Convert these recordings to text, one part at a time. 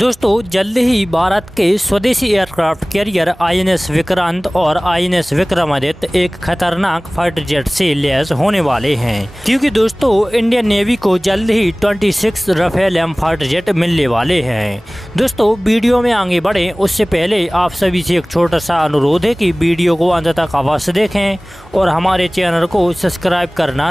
दोस्तों, जल्द ही भारत के स्वदेशी एयरक्राफ्ट कैरियर आईएनएस विक्रांत और आईएनएस विक्रमादित्य एक खतरनाक फाइटर जेट से लैस होने वाले हैं। क्योंकि दोस्तों, इंडियन नेवी को जल्द ही 26 रफेल एम फाइटर जेट मिलने वाले हैं। दोस्तों, वीडियो में आगे बढ़े। उससे पहले आप सभी से एक छोटा सा अनुरोध है कि वीडियो को अंत तक अवश्य देखें और हमारे चैनल को सब्सक्राइब करना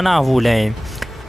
ना भूलें।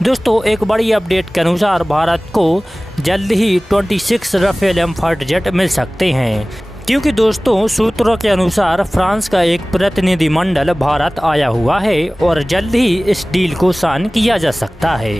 दोस्तों, एक बड़ी अपडेट के अनुसार भारत को जल्द ही 26 रफेल एम जेट मिल सकते हैं। क्योंकि दोस्तों, सूत्रों के अनुसार फ्रांस का एक प्रतिनिधिमंडल भारत आया हुआ है और जल्द ही इस डील को साइन किया जा सकता है।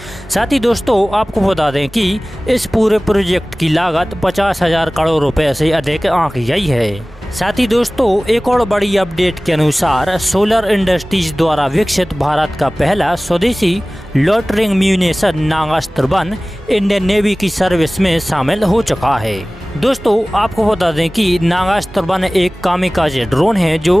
साथ ही दोस्तों, आपको बता दें कि इस पूरे प्रोजेक्ट की लागत पचास हज़ार करोड़ रुपए से अधिक आंकी गई है। साथ ही दोस्तों, एक और बड़ी अपडेट के अनुसार सोलर इंडस्ट्रीज़ द्वारा विकसित भारत का पहला स्वदेशी loitering munition Nagastra one Indian Navy की सर्विस में शामिल हो चुका है। दोस्तों, आपको बता दें कि नागास्त्र वन एक कामिकाज ड्रोन है जो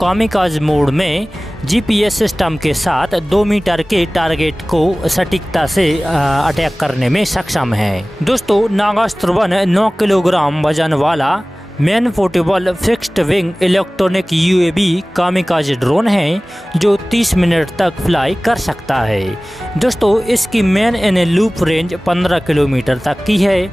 कामिकाज मोड में जीपीएस सिस्टम के साथ दो मीटर के टारगेट को सटीकता से अटैक करने में सक्षम है। दोस्तों नागास्त्र वन नौ किलोग्राम वज़न वाला man portable fixed wing electronic UAV kamikaze drone है, जो 30 मिनट तक फ्लाई कर सकता है। दोस्तों, इसकी man in loop range 15 kilometre तक की है,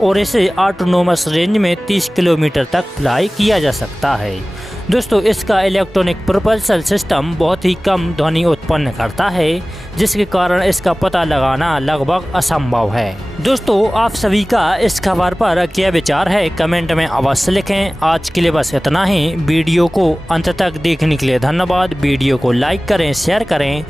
और इसे ऑटोनोमस रेंज में 30 किलोमीटर तक फ्लाई किया जा सकता है। दोस्तों, इसका इलेक्ट्रॉनिक प्रोपल्सल सिस्टम बहुत ही कम ध्वनि उत्पन्न करता है, जिसके कारण इसका पता लगाना लगभग असंभव है। दोस्तों, आप सभी का इस खबर पर क्या विचार है? कमेंट में अवश्य लिखें। आज के लिए बस इतना ही। वीडियो को अंत तक देखने के लिए धन्यवाद। वीडियो को लाइक करें शेयर करें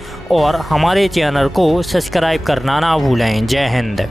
और हमारे चैनल को सब्सक्राइब करना ना भूलें। जय हिंद।